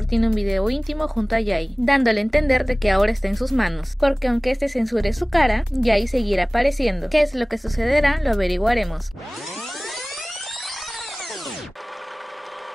Tiene un video íntimo junto a Jay, dándole a entender de que ahora está en sus manos, porque aunque este censure su cara, Jay seguirá apareciendo. ¿Qué es lo que sucederá? Lo averiguaremos.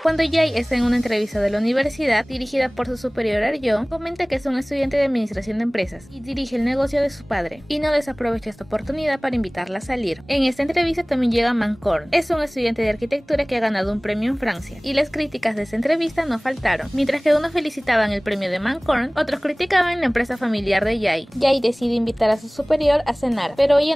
Cuando Jay está en una entrevista de la universidad dirigida por su superior Arjo, comenta que es un estudiante de administración de empresas y dirige el negocio de su padre, y no desaprovecha esta oportunidad para invitarla a salir. En esta entrevista también llega Mancorn, es un estudiante de arquitectura que ha ganado un premio en Francia, y las críticas de esta entrevista no faltaron. Mientras que unos felicitaban el premio de Mancorn, otros criticaban la empresa familiar de Jay. Jay decide invitar a su superior a cenar, pero ella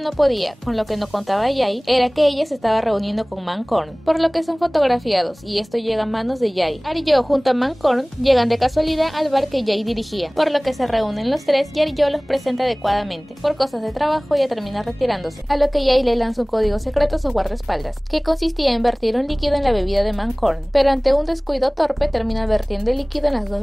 no podía, con lo que no contaba Jay era que ella se estaba reuniendo con Mancorn, por lo que son fotografiados, y esto llega manos de Jay. Arjo junto a Mancorn llegan de casualidad al bar que Jay dirigía, por lo que se reúnen los tres y Arjo los presenta adecuadamente. Por cosas de trabajo ella termina retirándose, a lo que Jay le lanza un código secreto a sus guardaespaldas, que consistía en vertir un líquido en la bebida de Mancorn, pero ante un descuido torpe termina vertiendo el líquido en las dos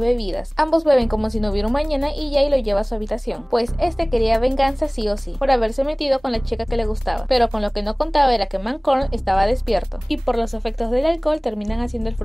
bebidas. Ambos beben como si no hubiera un mañana y Jay lo lleva a su habitación, pues este quería venganza sí o sí, por haberse metido con la chica que le gustaba, pero con lo que no contaba era que Mancorn estaba despierto, y por los efectos del alcohol terminan haciendo el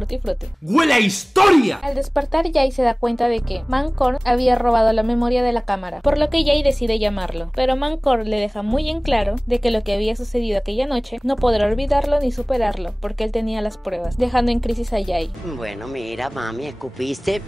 ¡Huele a historia! Al despertar, Jay se da cuenta de que Mancorn había robado la memoria de la cámara, por lo que Jay decide llamarlo. Pero Mancorn le deja muy en claro de que lo que había sucedido aquella noche no podrá olvidarlo ni superarlo, porque él tenía las pruebas, dejando en crisis a Jay. Bueno, mira, mami, escupiste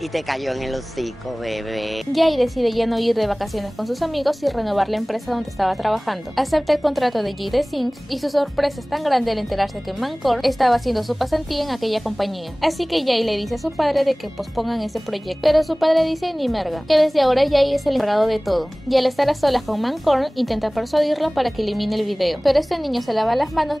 y te cayó en el hocico, bebé. Jay decide ya no ir de vacaciones con sus amigos y renovar la empresa donde estaba trabajando. Acepta el contrato de Jay de Sinks y su sorpresa es tan grande al enterarse que Mancor estaba haciendo su pasantía en aquella compañía. Así que Jay le dice a su padre de que pospongan ese proyecto, pero su padre dice ni merga, que desde ahora Jay es el encargado de todo. Y al estar a solas con Mancorn intenta persuadirlo para que elimine el video, pero este niño se lava las manos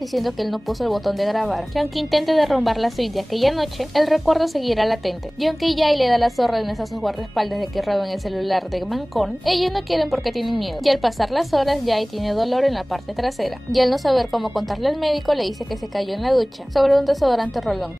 diciendo que él no puso el botón de grabar, que aunque intente derrumbar la suite de aquella noche, el recuerdo seguirá latente. Y aunque Jay le da las órdenes a sus guardaespaldas de que roben el celular de Mancorn, ellos no quieren porque tienen miedo. Y al pasar las horas, Jay tiene dolor en la parte trasera. Y al no saber cómo contarle al médico, le dice que se cayó en la ducha sobre un desodorante rolón.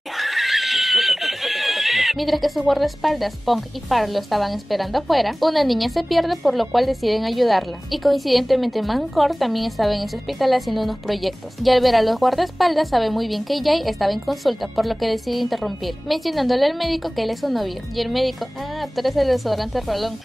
Mientras que sus guardaespaldas, Punk y Farlo estaban esperando afuera, una niña se pierde por lo cual deciden ayudarla. Y coincidentemente Mancor también estaba en ese hospital haciendo unos proyectos. Y al ver a los guardaespaldas sabe muy bien que Jay estaba en consulta, por lo que decide interrumpir, mencionándole al médico que él es su novio. Y el médico, ah, tú eres el desodorante rolón.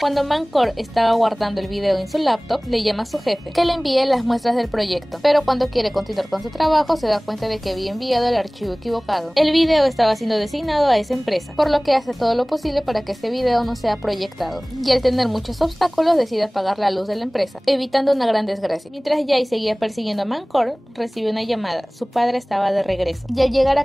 Cuando Mancor estaba guardando el video en su laptop, le llama a su jefe que le envíe las muestras del proyecto, pero cuando quiere continuar con su trabajo se da cuenta de que había enviado el archivo equivocado. El video estaba siendo designado a esa empresa, por lo que hace todo lo posible para que este video no sea proyectado. Y al tener muchos obstáculos decide apagar la luz de la empresa, evitando una gran desgracia. Mientras Jay seguía persiguiendo a Mancor, recibe una llamada. Su padre estaba de regreso. Y al llegar a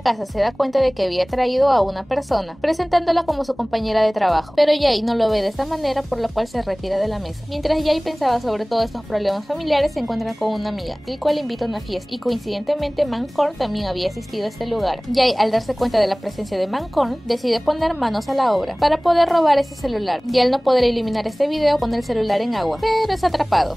casa se da cuenta de que había traído a una persona, presentándola como su compañera de trabajo. Pero Jay no lo ve de esta manera por lo cual se retira de la mesa. Mientras Jay pensaba sobre todos estos problemas familiares, se encuentra con una amiga, el cual invita a una fiesta y coincidentemente Mancorn también había asistido a este lugar. Jay, al darse cuenta de la presencia de Mancorn, decide poner manos a la obra para poder robar ese celular y al no poder eliminar este video pone el celular en agua, pero es atrapado.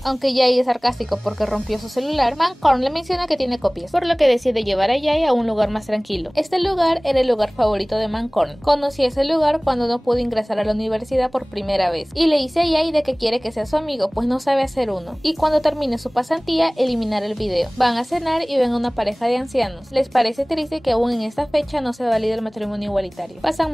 Aunque Jay es sarcástico porque rompió su celular, Mancorn le menciona que tiene copias, por lo que decide llevar a Jay a un lugar más tranquilo. Este lugar era el lugar favorito de Mancorn. Conocí ese lugar cuando no pudo ingresar a la universidad por primera vez y le hice a Jay de que quiere que sea su amigo, pues no sabe hacer uno. Y cuando termine su pasantía, eliminar el video. Van a cenar y ven a una pareja de ancianos. Les parece triste que aún en esta fecha no se valide el matrimonio igualitario. Pasan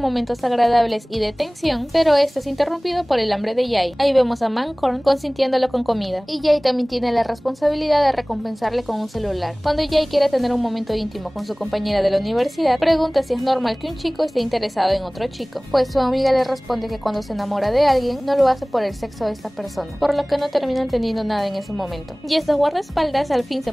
momentos agradables y de tensión, pero esto es interrumpido por el hambre de Jay. Ahí vemos a Mancorn consintiéndolo con comida. Y Jay también tiene la responsabilidad de recompensarle con un celular. Cuando Jay quiere tener un momento íntimo con su compañera de la universidad, pregunta si es normal que un chico esté interesado en otro chico. Pues su amiga le responde que cuando se enamora de alguien, no lo hace por el sexo de esta persona, por lo que no terminan teniendo nada en ese momento. Y estos guardaespaldas al fin se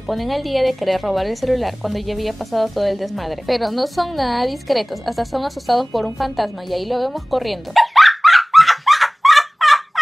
ponen al día de querer robar el celular cuando ya había pasado todo el desmadre. Pero no son nada discretos, hasta son asustados por un fantasma y ahí lo vemos corriendo.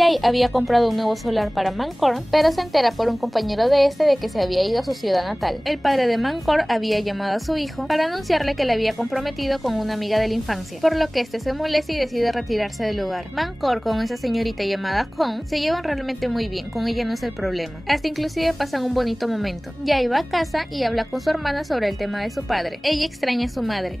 Jay había comprado un nuevo celular para Mancorn, pero se entera por un compañero de este de que se había ido a su ciudad natal. El padre de Mancorn había llamado a su hijo para anunciarle que le había comprometido con una amiga de la infancia, por lo que este se molesta y decide retirarse del lugar. Mancorn con esa señorita llamada Kong se llevan realmente muy bien, con ella no es el problema. Hasta inclusive pasan un bonito momento. Jay va a casa y habla con su hermana sobre el tema de su padre. Ella extraña a su madre,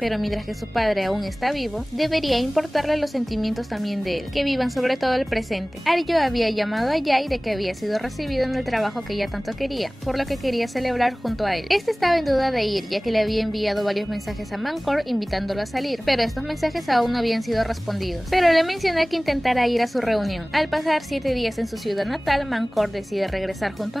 pero mientras que su padre aún está vivo, debería importarle los sentimientos también de él, que vivan sobre todo el presente siguiente. Aryo había llamado a Jai de que había sido recibido en el trabajo que ella tanto quería, por lo que quería celebrar junto a él. Este estaba en duda de ir, ya que le había enviado varios mensajes a Mancor invitándolo a salir, pero estos mensajes aún no habían sido respondidos. Pero le mencioné que intentara ir a su reunión. Al pasar 7 días en su ciudad natal, Mancor decide regresar junto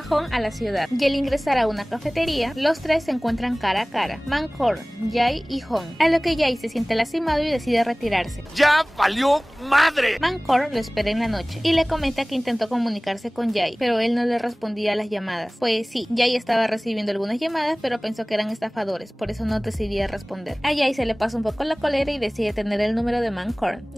a Hon a la ciudad, y al ingresar a una cafetería, los tres se encuentran cara a cara, Mancor, Jai y Hon, a lo que Jai se siente lastimado y decide retirarse. ¡Ya valió madre! Mancor lo espera en la noche y le comenta que intentó comunicarse con Jai, pero él no le respondía a las llamadas. Pues sí, Jai estaba recibiendo algunas llamadas, pero pensó que eran estafadores, por eso no decidía responder. A Jai se le pasa un poco la colera y decide tener el número de Mancor,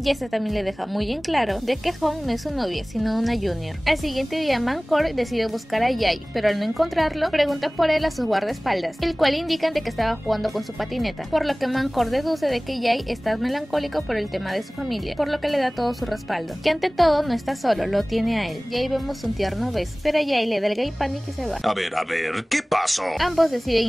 y este también le deja muy en claro de que Hong no es su novia, sino una junior. Al siguiente día, Mancor decide buscar a Jai, pero al no encontrarlo, pregunta por él a sus guardaespaldas, el cual indican de que estaba jugando con su patineta, por lo que Mancor deduce de que Jai está melancólico por el tema de su familia, por lo que le da todo su respaldo. Que ante todo no está solo, lo tiene a él. Y ahí vemos un tierno beso, pero Jai le da el gay panic y se va. A ver, a ver, ¿qué pasó? Ambos deciden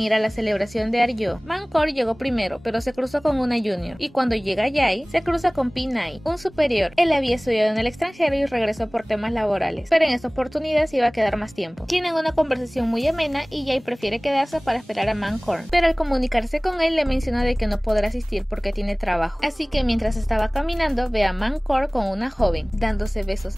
ir a la celebración de Aryo. Mancor llegó primero, pero se cruzó con una junior, y cuando llega Jai, se cruza con Pinay, un superior. Él había estudiado en el extranjero y regresó por temas laborales, pero en esta oportunidad se iba a quedar más tiempo. Tienen una conversación muy amena y Jai prefiere quedarse para esperar a Mancor, pero al comunicarse con él le menciona de que no podrá asistir porque tiene trabajo. Así que mientras estaba caminando ve a Mancor con una joven, dándose besos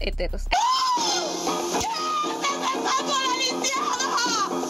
héteros.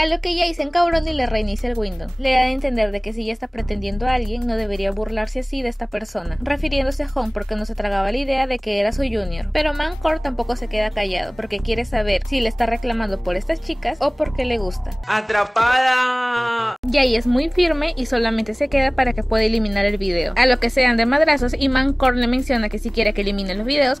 A lo que Jay se encabrona y le reinicia el Windows. Le da a entender de que si ya está pretendiendo a alguien, no debería burlarse así de esta persona, refiriéndose a Home porque no se tragaba la idea de que era su junior. Pero Mancor tampoco se queda callado porque quiere saber si le está reclamando por estas chicas o porque le gusta. ¡Atrapada! Jay es muy firme y solamente se queda para que pueda eliminar el video. A lo que sean de madrazos y Mancor le menciona que si quiere que elimine los videos,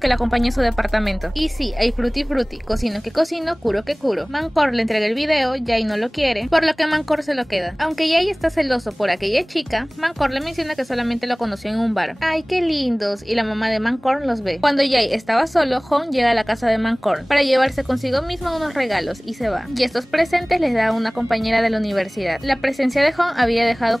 que le acompañe a su departamento. Y sí, hay frutti frutti, cocino que cocino, curo que curo. Mancor le entrega el video, Jay no lo quiere, por lo que Mancor se lo queda. Aunque Jay está celoso por aquella chica, Mancor le menciona que solamente lo conoció en un bar. ¡Ay, qué lindos! Y la mamá de Mancor los ve. Cuando Jay estaba solo, Hong llega a la casa de Mancor para llevarse consigo mismo unos regalos y se va. Y estos presentes les da a una compañera de la universidad. La presencia de Hong había dejado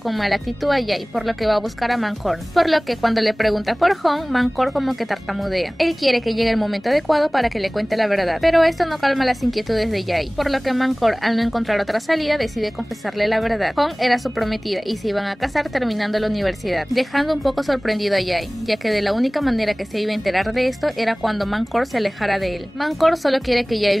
con mala actitud a Jay, por lo que va a buscar a Mancor. Por lo que cuando le pregunta por Hong, Mancor como que tartamudea. Él quiere que llegue el momento adecuado para que le cuente la verdad, pero esto no calma las inquietudes de Jay, por lo que Mancor, al no encontrar otra salida, decide confesarle la verdad. Hong era su prometida y se iban a casar terminando la universidad, dejando un poco sorprendido a Jay, ya que de la única manera que se iba a enterar de esto era cuando Mancor se alejara de él. Mancor solo quiere que Jay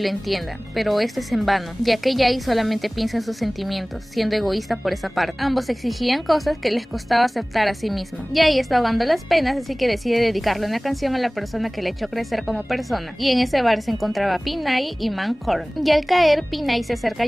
lo entienda, pero esto es en vano, ya que Jay solamente piensa en sus sentimientos, siendo egoísta por esa parte. Ambos exigían cosas que les costaba aceptar a sí mismo. Jay está ahogando las penas, así que decide dedicarle una canción a la persona que le echó crecer como persona. Y en ese bar se encontraba Pinay y Mancor. Y al caer, Pinay se acerca a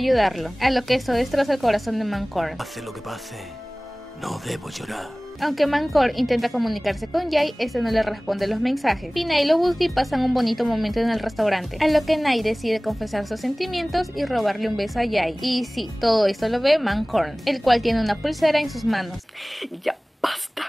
a lo que esto destroza el corazón de Mancor. Hace lo que pase, no debo llorar. Aunque Mancor intenta comunicarse con Jay, este no le responde los mensajes. Pinay lo busca y pasan un bonito momento en el restaurante, a lo que Nai decide confesar sus sentimientos y robarle un beso a Jay. Y sí, todo esto lo ve Mancor, el cual tiene una pulsera en sus manos. Ya basta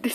de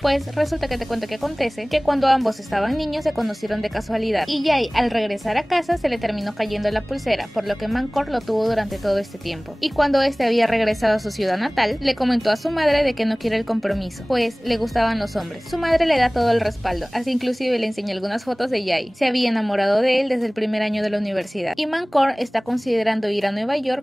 Pues resulta que te cuento que acontece que cuando ambos estaban niños se conocieron de casualidad y Jay al regresar a casa se le terminó cayendo la pulsera, por lo que Mancor lo tuvo durante todo este tiempo. Y cuando este había regresado a su ciudad natal, le comentó a su madre de que no quiere el compromiso, pues le gustaban los hombres. Su madre le da todo el respaldo, así inclusive le enseña algunas fotos de Jay. Se había enamorado de él desde el primer año de la universidad y Mancor está considerando ir a Nueva York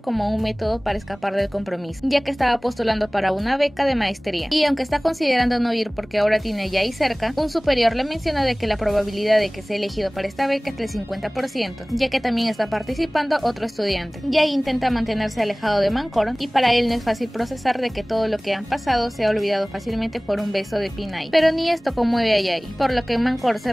como un método para escapar del compromiso, ya que estaba postulando para una beca de maestría. Y aunque está considerando no ir porque ahora tiene a Jay cerca, un superior le menciona de que la probabilidad de que sea elegido para esta beca es del 50%, ya que también está participando otro estudiante. Jay intenta mantenerse alejado de Mancor y para él no es fácil procesar de que todo lo que han pasado se ha olvidado fácilmente por un beso de Pinay. Pero ni esto conmueve a Jay, por lo que Mancor se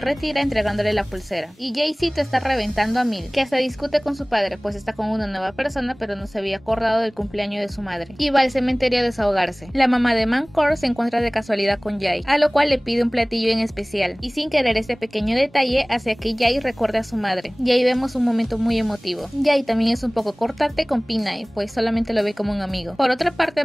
retira entregándole la pulsera. Y Jaycito está reventando a Mil, que hasta discute con su padre, pues está con una nueva persona pero no se había acordado del cumpleaños de su madre. Y va al cementerio a desahogarse. La mamá de Mancor se encuentra de casualidad con Jay, a lo cual le pide un platillo en especial, y sin querer este pequeño detalle hace que Jay recuerde a su madre. Y ahí vemos un momento muy emotivo. Jay también es un poco cortante con Pinay, pues solamente lo ve como un amigo. Por otra parte,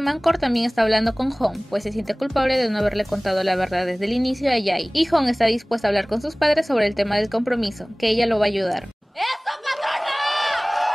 Mancor también está hablando con Hong, pues se siente culpable de no haberle contado la verdad desde el inicio a Jay. Y Hong está dispuesta a hablar con sus padres sobre el tema del compromiso, que ella lo va a ayudar.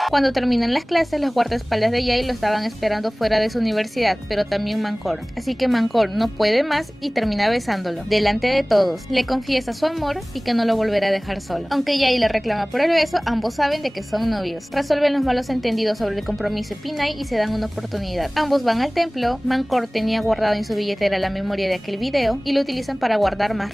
Cuando terminan las clases, los guardaespaldas de Jay lo estaban esperando fuera de su universidad, pero también Mancor. Así que Mancor no puede más y termina besándolo, delante de todos. Le confiesa su amor y que no lo volverá a dejar solo. Aunque Jay le reclama por el beso, ambos saben de que son novios. Resuelven los malos entendidos sobre el compromiso de Pinay y se dan una oportunidad. Ambos van al templo, Mancor tenía guardado en su billetera la memoria de aquel video y lo utilizan para guardar más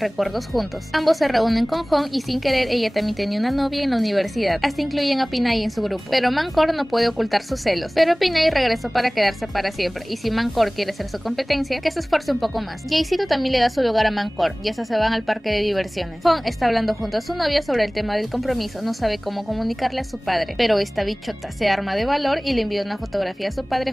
recuerdos juntos. Ambos se reúnen con Hong y sin querer ella también tenía una novia en la universidad. Hasta incluyen a Pinay en su grupo. Mancor no puede ocultar sus celos. Pero Pinay regresó para quedarse para siempre y si Mancor quiere ser su competencia, que se esfuerce un poco más. Jaycito también le da su lugar a Mancor y hasta se van al parque de diversiones. Hong está hablando junto a su novia sobre el tema del compromiso, no sabe cómo comunicarle a su padre, pero esta bichota se arma de valor y le envía una fotografía a su padre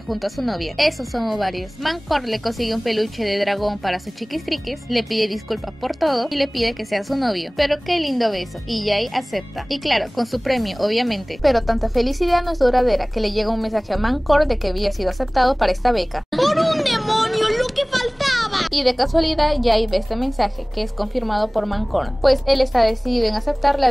junto a su novia. Esos son varios. Mancor le consigue un peluche de dragón para su chiquistriquis, le pide disculpas por todo y le pide que sea su novio. Pero qué lindo beso, y Jay acepta. Y claro, con su premio, obviamente. Pero tanta felicidad no es duradera que le llega un mensaje a Mancor de que había sido aceptado para esta beca. ¡Por un demonio, lo que faltaba! Y de casualidad, Jay ve este mensaje, que es confirmado por Mancor, pues él está decidido en aceptar la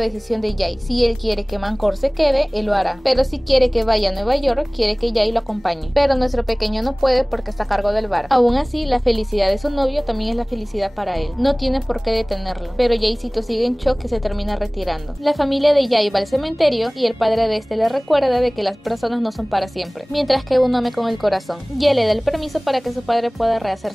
decisión de Jay. Si él quiere que Mancor se quede, él lo hará. Pero si quiere que vaya a Nueva York, quiere que Jay lo acompañe. Pero nuestro pequeño no puede porque está a cargo del bar. Aún así, la felicidad de su novio también es la felicidad para él. No tiene por qué detenerlo. Pero Jaycito sigue en shock y se termina retirando. La familia de Jay va al cementerio y el padre de este le recuerda de que las personas no son para siempre, mientras que uno ame con el corazón. Jay le da el permiso para que su padre pueda rehacer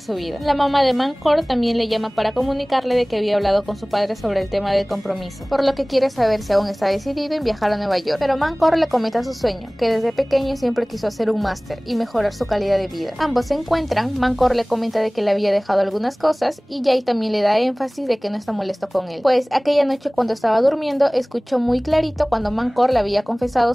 su vida. La mamá de Mancor también le llama para comunicarle de que había hablado con su padre sobre el tema del compromiso, por lo que quiere saber si aún está decidido en viajar a Nueva York. Pero Mancor le comenta su sueño, que desde pequeño siempre quiso hacer un máster y mejorar su calidad de vida. Ambos se encuentran, Mancor le comenta de que le había dejado algunas cosas y Jay también le da énfasis de que no está molesto con él. Pues aquella noche cuando estaba durmiendo escuchó muy clarito cuando Mancor le había confesado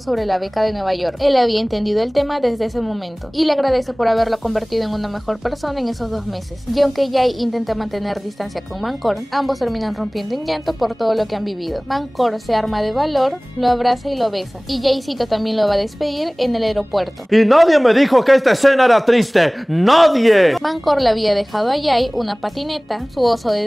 sobre la beca de Nueva York. Él había entendido el tema desde ese momento y le agradece por haberlo convertido en una mejor persona en esos dos meses. Aunque Jay intenta mantener distancia con Mancor, ambos terminan rompiendo en llanto por todo lo que han vivido. Mancor se arma de valor, lo abraza y lo besa. Y Jaycito también lo va a despedir en el aeropuerto. Y nadie me dijo que esta escena era triste. ¡Nadie! Mancor le había dejado a Jay una patineta, su oso de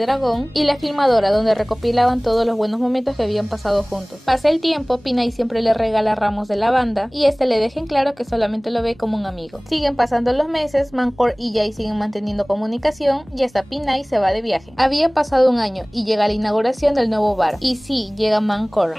dragón y la filmadora donde recopilaban todos los buenos momentos que habían pasado juntos. Pasa el tiempo, Pinay siempre le regala ramos de lavanda y este le deja en claro que solamente lo ve como un amigo. Siguen pasando los meses, Mancor y Jay siguen manteniendo comunicación y hasta Pinay se va de viaje. Había pasado un año y llega la inauguración del nuevo bar. Y sí, llega Mancor.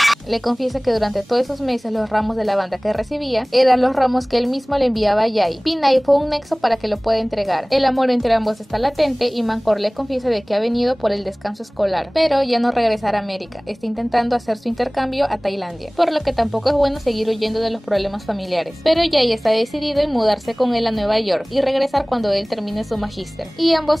Le confiesa que durante todos esos meses los ramos de lavanda que recibía eran los ramos que él mismo le enviaba a Yai. Pinay fue un nexo para que lo pueda entregar. El amor entre ambos está latente y Mancor le confiesa de que ha venido por el descanso escolar, pero ya no regresará a América. Está intentando hacer su intercambio a Tailandia, por lo que tampoco es bueno seguir huyendo de los problemas familiares. Pero Yai está decidido en mudarse con él a Nueva York y regresar cuando él termine su magíster. Y ambos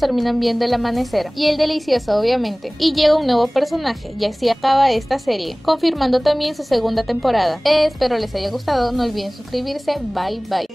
terminan viendo el amanecer y el delicioso obviamente. Y llega un nuevo personaje y así acaba esta serie, confirmando también su segunda temporada. Espero les haya gustado, no olviden suscribirse, bye bye.